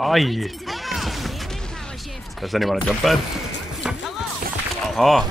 Aye. Does anyone want to jump pad? Oh.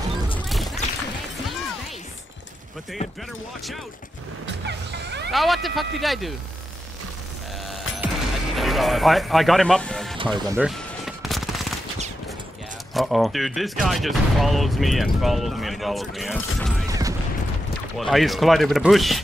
But they had better watch out. Oh, what the fuck did I do? Uh, I, I got him up. Oh, he's under. Uh-oh. Dude, this guy just follows me and follows me and follows me. Yeah? What a I just collided with a bush.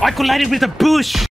I collided with a bush!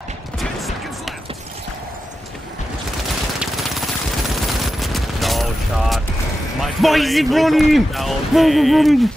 My Why is he running? down, Run, man. run,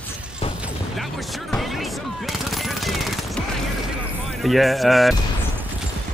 That was sure to release some built-up tension. Trying everything on fine run. Yeah,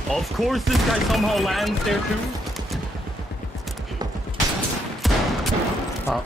uh... Of course this guy somehow lands there too. Oh,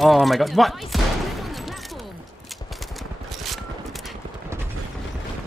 oh my god, what?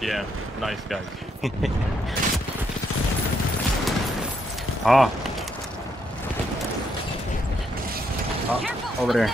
Yeah, nice guy. Ah. Over there.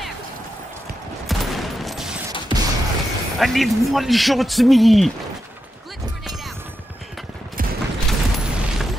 I need one-shots me!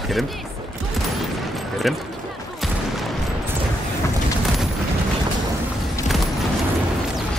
Hit him. Hit him.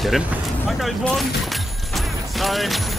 Get him. That guy's one. Nice.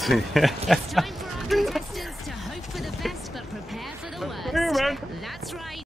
it's time for our contestants to hope for the best but prepare for the worst. That's right.